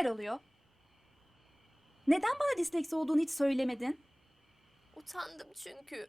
Neler oluyor? Neden bana disleksi olduğunu hiç söylemedin? Utandım çünkü.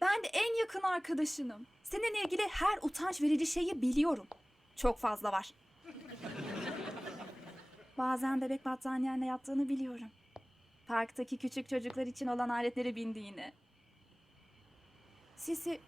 Ben de en yakın arkadaşınım. Seninle ilgili her utanç verici şeyi biliyorum. Çok fazla var. Bazen bebek battaniyenle yattığını biliyorum. Parktaki küçük çocuklar için olan aletlere bindiğini. Sisi,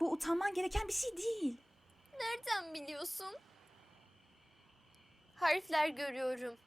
bu utanman gereken bir şey değil. Nereden biliyorsun? Harfler görüyorum.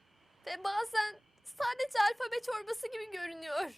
Ve bazen sadece alfabe çorbası gibi görünüyor.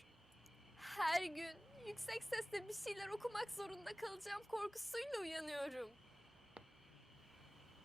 Her gün yüksek sesle bir şeyler okumak zorunda kalacağım korkusuyla uyanıyorum.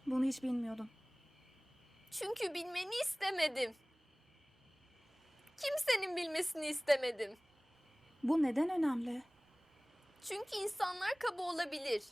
Bunu hiç bilmiyordum. Çünkü bilmeni istemedim. Kimsenin bilmesini istemedim. Bu neden önemli? Çünkü insanlar kaba olabilir.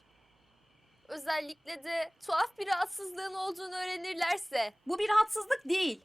Özellikle de tuhaf bir rahatsızlığın olduğunu öğrenirlerse. Bu bir rahatsızlık değil.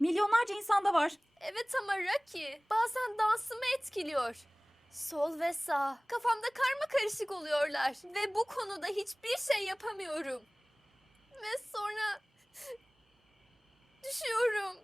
Milyonlarca insanda var. Evet ama Rocky bazen dansımı etkiliyor. Sol ve sağ kafamda karma karışık oluyorlar ve bu konuda hiçbir şey yapamıyorum. Ve sonra düşüyorum.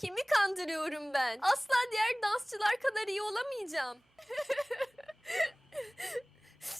Kimi kandırıyorum ben? Asla diğer dansçılar kadar iyi olamayacağım.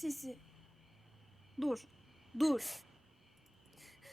Sisi. Dur. Dur.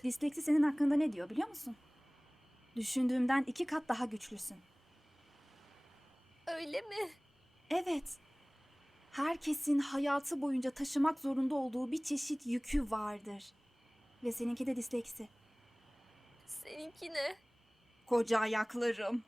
Disleksi senin hakkında ne diyor biliyor musun? Düşündüğümden iki kat daha güçlüsün. Öyle mi? Evet. Herkesin hayatı boyunca taşımak zorunda olduğu bir çeşit yükü vardır. Ve seninki de disleksi. Seninki ne? Koca ayaklarım.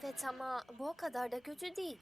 Evet ama bu o kadar da kötü değil.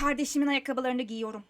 Kardeşimin ayakkabılarını giyiyorum.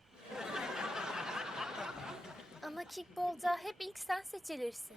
Ama kickball'da hep ilk sen seçilirsin.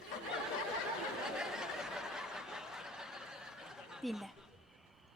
Dinle.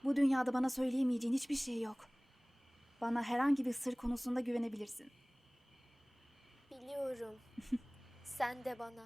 Bu dünyada bana söyleyemeyeceğin hiçbir şey yok. Bana herhangi bir sır konusunda güvenebilirsin. Biliyorum. sen de bana.